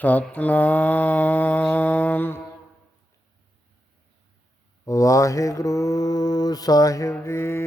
ਸਤਨਾਮ। ਵਾਹਿਗੁਰੂ ਸਾਹਿਬ ਜੀ।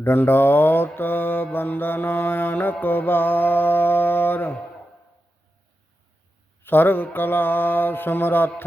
ਡੰਡੋਤ ਬੰਦਨ ਅਨਕ ਬਾਰ ਸਰਵ ਕਲਾ ਸਮਰੱਥ।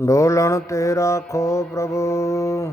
ਡੋਲਣ ਤੇ ਰਾਖੋ ਪ੍ਰਭੂ।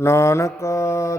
ਨਾਨਕ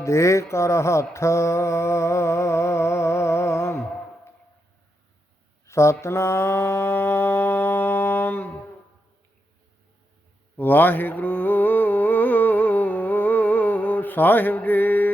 ਦੇ ਕਰ ਹੱਥ। ਸਤਨਾਮ। ਵਾਹਿਗੁਰੂ ਸਾਹਿਬ ਜੀ।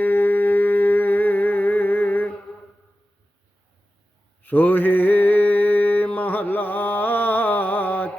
ਸੋਹੀ ਮਹਲਾ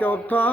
ਚੌਥਾ।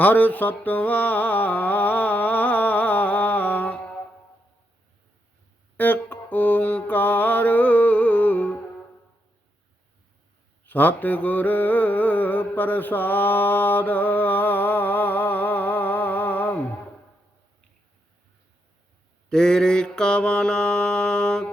ਕਰ ਸਤਵਾ ਇੱਕ ਓੰਕਾਰ। ਸਤਿਗੁਰ ਪ੍ਰਸਾਦ। ਤੇਰੇ ਕਵਨ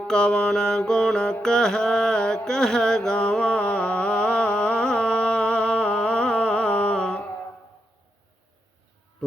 ਕਵਨ ਗੁਣ ਕਹਿ ਕਹਿ ਗਾਵਾਂ।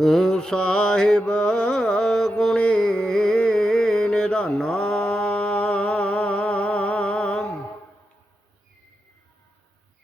ਤੂੰ ਸਾਹਿਬ ਗੁਣੀ ਨਿਧਾਨਾ।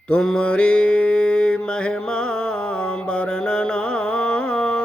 ਤੁਮਰੀ ਮਹਿਮਾ ਵਰਨਨ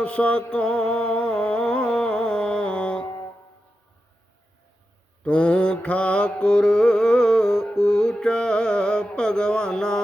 ਸਕੋ। ਤੂੰ ਠਾਕੁਰ ਊਚ ਭਗਵਾਨਾ।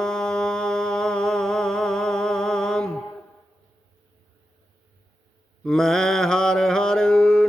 ਮੈਂ ਹਰ ਹਰ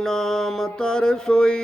ਨਾਮ ਤਰ ਸੋਈ।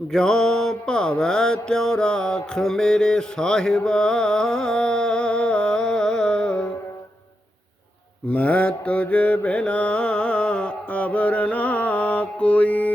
ਜੋ ਭਾਵੈ ਤਿਉ ਰਾਖ ਮੇਰੇ ਸਾਹਿਬਾ। ਮੈਂ ਤੁਝ ਬਿਨਾ ਅਬਰ ਨਾ ਕੋਈ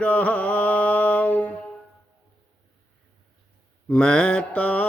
ਰਹਾਉ। ਮੈਂ ਤਾਂ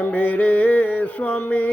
ਹੈ ਮੇਰੇ ਸੁਆਮੀ।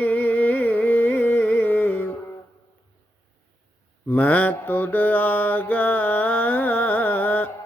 ਮੈਂ ਤੁਧ ਆਗਾ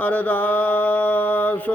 ਅਰਦਾਸ।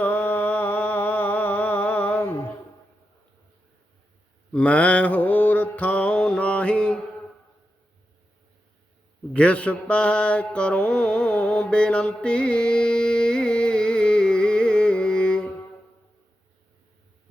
ਮੈਂ ਹੋਰ ਥਾਉ ਨਾਹੀ, ਜਿਸ ਪੈ ਕਰੋ ਬੇਨਤੀ।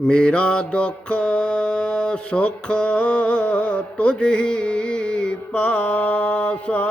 ਮੇਰਾ ਦੁੱਖ ਸੁਖ ਤੁਝ ਹੀ ਪਾਸਾ।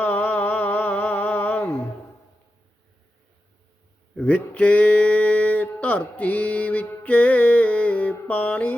ਵਿੱਚੇ ਧਰਤੀ ਵਿੱਚੇ ਪਾਣੀ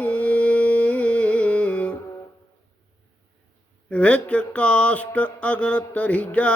ਵਿੱਚ ਕਾਸ਼ਟ ਅਗਨ ਤਰੀਜਾ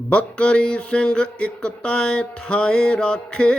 ਬੱਕਰੀ ਸਿੰਘ ਇੱਕ ਤੈ ਥਾਏ ਰਾਖੇ।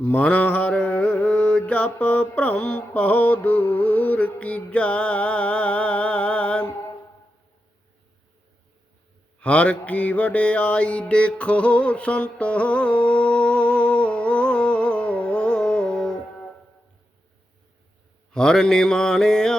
ਮਨ ਹਰ ਜਪ ਭ੍ਰਮ ਪਉ ਦੂਰ ਕੀਜੈ। ਹਰ ਕੀ ਵਡਿਆਈ ਦੇਖੋ ਸੰਤੋ। ਹਰ ਨਿਮਾਣਿਆ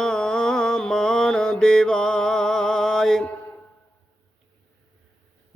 ਮਾਨ ਦੇਵਾ।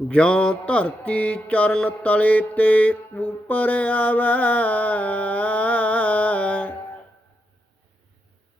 ਜਾਂ ਧਰਤੀ ਚਰਨ ਤਲੇ ਤੇ ਉਪਰ ਆਵੈ।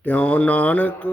ਤਿਉ ਨਾਨਕ,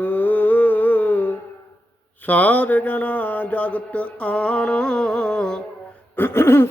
ਸਾਧ ਜਨਾ ਜਗਤ ਆਣ,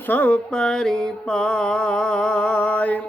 ਸਭ ਪੈਰੀ ਪਾਏ।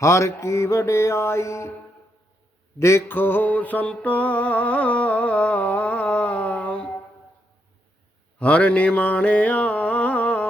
ਹਰ ਕੀ ਵਡਿਆਈ ਦੇਖੋ ਸੰਤਾ ਹਰ ਨਿਮਾਣਿਆ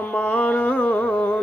ਮਾਨ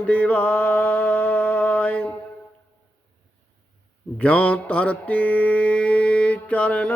ਦਿਵਾਏ। ਜੋ ਧਰਤੀ ਚਰਨ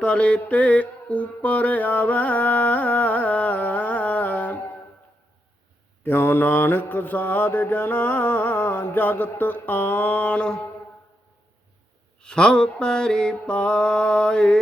ਤਲੇ ਤੇ ਉਪਰ ਆਵੈ, ਤਿਉ ਨਾਨਕ ਸਾਧ ਜਨਾ ਜਗਤ ਆਣ, ਸਭ ਪੈਰੀ ਪਾਏ।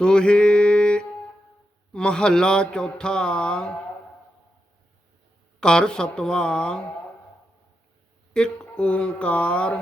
ਸੋਹੇ ਮਹੱਲਾ ਚੌਥਾ, ਘਰ ਸਤਵਾ, ਇੱਕ ਓੰਕਾਰ,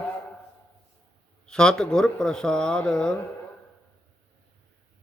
ਸਤਿਗੁਰ ਪ੍ਰਸਾਦ।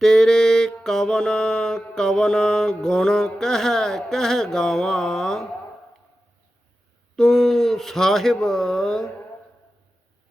ਤੇਰੇ ਕਵਨ ਕਵਨ ਗੁਣ ਕਹਿ ਕਹਿ ਗਾਵਾਂ, ਤੂੰ ਸਾਹਿਬ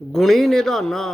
ਗੁਣੀ ਨਿਧਾਨਾ,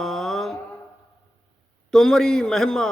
ਤੁਮਰੀ ਮਹਿਮਾ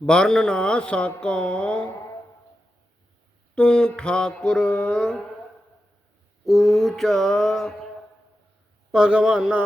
ਵਰਨ ਨਾ ਸਾਕੋ, ਤੂੰ ਠਾਕੁਰ ਊਚ ਭਗਵਾਨਾ।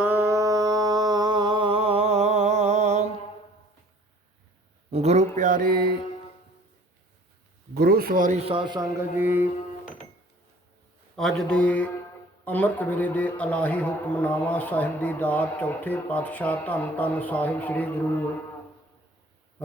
ਗੁਰੂ ਪਿਆਰੇ, ਗੁਰੂ ਸਵਾਰੀ ਸਾਧ ਸੰਗਤ ਜੀ, ਅੱਜ ਦੇ ਅੰਮ੍ਰਿਤ ਵੇਲੇ ਦੇ ਅਲਾਹੀ ਹੁਕਮਨਾਮਾ ਸਾਹਿਬ ਦੀ ਦਾਤ ਚੌਥੇ ਪਾਤਸ਼ਾਹ ਧੰਨ ਧੰਨ ਸਾਹਿਬ ਸ੍ਰੀ ਗੁਰੂ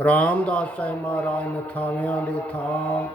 ਰਾਮਦਾਸ ਸਾਹਿਬ ਮਹਾਰਾਜ ਨਥਾਵਿਆਂ ਦੇ ਥਾਂ,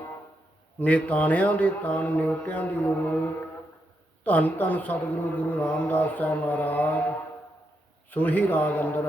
ਨੇਤਾਣਿਆਂ ਦੇ ਤਾਣ ਨਿਉਟਿਆਂ ਦੀ ਓਟ ਧੰਨ ਧੰਨ ਸਤਿਗੁਰੂ ਗੁਰੂ ਰਾਮਦਾਸ ਸਾਹਿਬ ਮਹਾਰਾਜ, ਸੋਹੀ ਰਾਗ ਅੰਦਰ,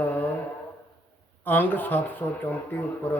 ਅੰਗ 734 ਉੱਪਰ,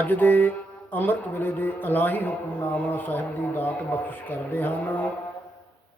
ਅੱਜ ਦੇ ਅੰਮ੍ਰਿਤ ਵੇਲੇ ਦੇ ਅਲਾਹੀ ਹੁਕਮਨਾਮਾ ਸਾਹਿਬ ਦੀ ਦਾਤ ਬਖਸ਼ਿਸ਼ ਕਰਦੇ ਹਨ।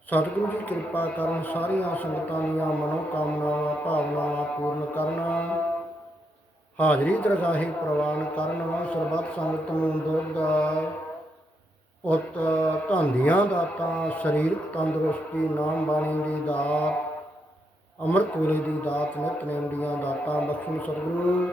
ਸਤਿਗੁਰੂ ਜੀ ਕਿਰਪਾ ਕਰਨ ਸਾਰੀਆਂ ਸੰਗਤਾਂ ਦੀਆਂ ਮਨ ਹਾਜ਼ਰੀ ਦਰਗਾਹੇ ਪ੍ਰਵਾਨ ਕਰਨ ਸਰਬੱਤ ਸੰਗਤ ਨੂੰ ਦੁੱਧ ਪੁੱਤ, ਧੰਦੀਆਂ ਦਾਤਾਂ, ਸਰੀਰਕ ਤੰਦਰੁਸਤੀ, ਨਾਮ ਬਾਣੀ ਦੀ ਦਾਤ, ਅੰਮ੍ਰਿਤ ਵੇਲੇ ਦੀ ਦਾਤ ਨਿਤਨੇਮ ਦੀਆਂ ਦਾਤਾਂ, ਬਖਸ਼ਣ ਸਤਿਗੁਰੂ।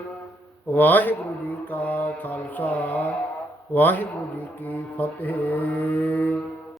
ਵਾਹਿਗੁਰੂ ਜੀ ਕਾ ਖਾਲਸਾ, ਵਾਹਿਗੁਰੂ ਜੀ ਕੀ ਫਤਿਹ।